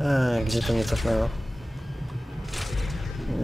A, gdzie to mnie cofnęło?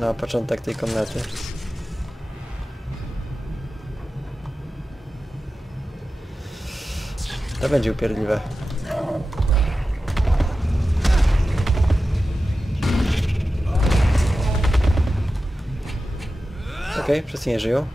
Na początek tej komnaty. To będzie upierdliwe. Okej, wszyscy nie żyją.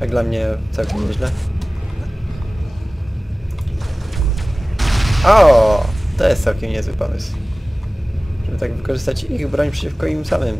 Jak dla mnie całkiem nieźle. O, to jest całkiem niezły pomysł. Żeby tak wykorzystać ich broń przeciwko im samym.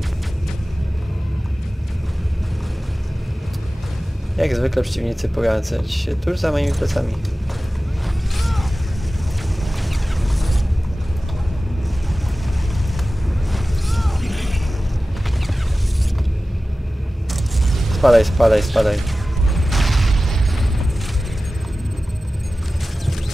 Jak zwykle przeciwnicy pojawiają się tuż za moimi plecami. Spadaj, spadaj, spadaj.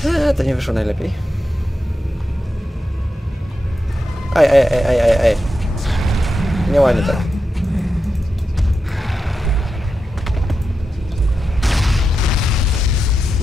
Eee, to nie wyszło najlepiej. Aj, aj, aj, aj, aj, aj. Nieładnie tak.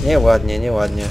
Nieładnie, nieładnie.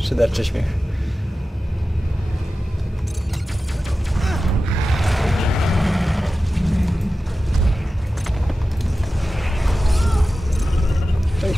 Szyderczy śmiech.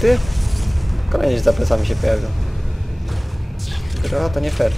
Ty? Kolejny za plecami się pojawił. Tylko to nie fair.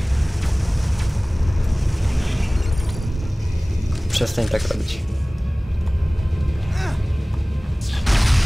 Przestań tak robić.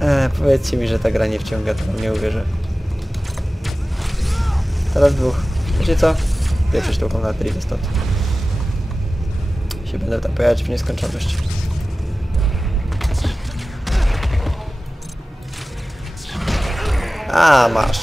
E, powiedzcie mi, że ta gra nie wciąga, to wam nie uwierzę. Teraz dwóch. Wiecie co? Tą komnatę i stąd. Się będę tam pojawiać w nieskończoność. A, masz.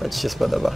To ci się spodoba.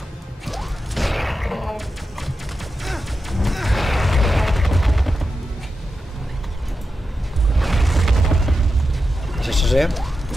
Czy jeszcze żyje?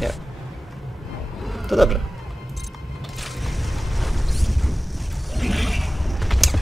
Nie. To dobrze.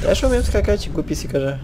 Też umiem skakać, głupi sikarze.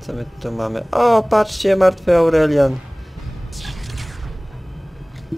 Co my tu mamy? O, patrzcie, martwy Aurelian.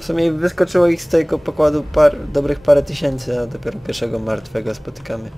W sumie wyskoczyło ich z tego pokładu par, dobrych parę tysięcy, a dopiero pierwszego martwego spotykamy.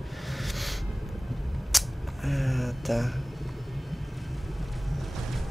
Eee, ta.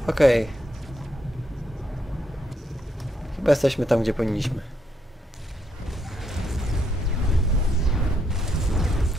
Okej. Chyba jesteśmy tam, gdzie powinniśmy.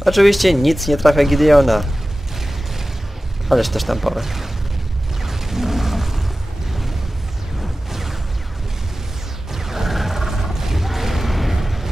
Oczywiście nic nie trafia Gideona. Ależ też tam powiem.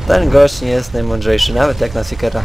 Ten gość nie jest najmądrzejszy, nawet jak na Seekera.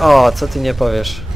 O, co ty nie powiesz?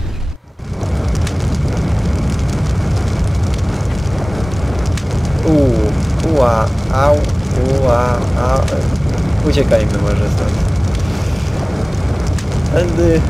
Au, ua, au. Uciekajmy może stąd. Tędy.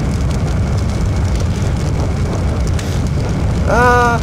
A.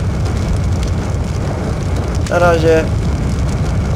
Na razie.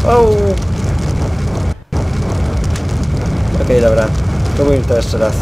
O. Okej, dobra. Spróbujmy to jeszcze raz.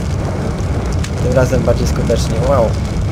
Tym razem bardziej skutecznie. Wow,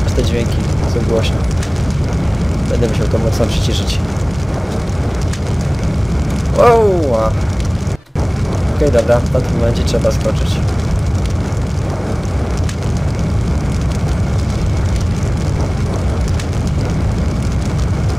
aż te dźwięki są głośne. Będę musiał to mocno przyciszyć. Wow! a. Okej, dobra, w tym momencie trzeba skoczyć.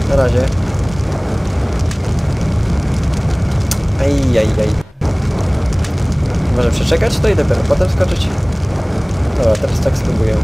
Na razie. Ajajaj. Może przeczekać to i dopiero potem skoczyć? Dobra, teraz tak spróbuję.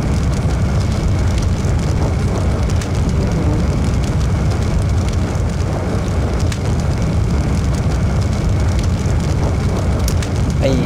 Ej,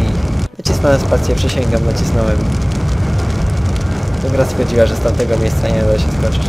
nacisnąłem spację, przysięgam, nacisnąłem. To gra stwierdziła, że z tamtego miejsca nie da się skoczyć.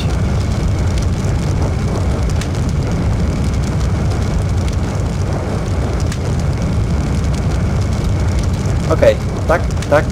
Okej, tak, tak.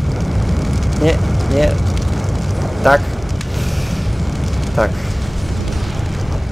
Nie, nie. Tak. Tak.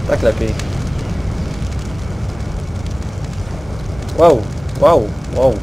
Tak lepiej. Wow, wow. Wow,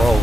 wow.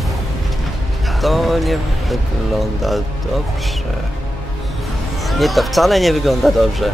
To nie wygląda dobrze. Nie, to wcale nie wygląda dobrze.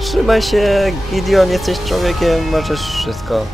Trzymaj się, Gideon, jesteś człowiekiem, możesz wszystko.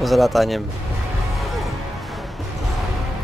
Poza lataniem.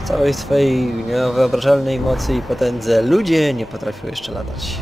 Całej swojej niewyobrażalnej mocy i potędze ludzie nie potrafią jeszcze latać.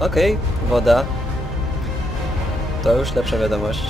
Okej, woda. To już lepsza wiadomość.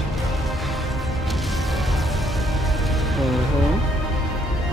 Mhm.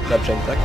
Dobrze im tak?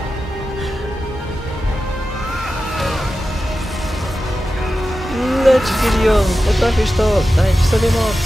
Leć Gideon, potrafisz to, znajdź w sobie moc.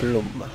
Plum.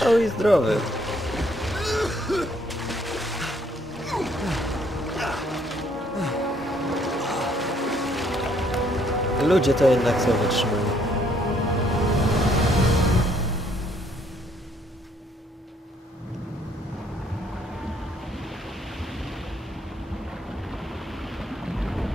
Cały i zdrowy. Ludzie to jednak sobie wytrzymują.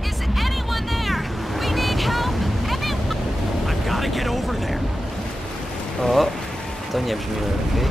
Is anyone there? We need help! Anyone? I've got to get over there. O, to nie brzmi lepiej.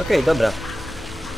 Okej, dobra.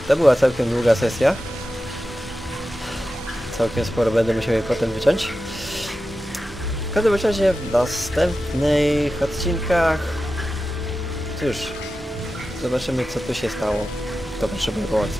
To była całkiem długa sesja. Całkiem sporo będę musiał jej potem wyciąć. Każdym razie w następnych odcinkach cóż, zobaczymy co tu się stało. Kto potrzebuje pomocy.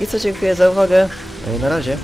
I co, dziękuję za uwagę. No i na razie.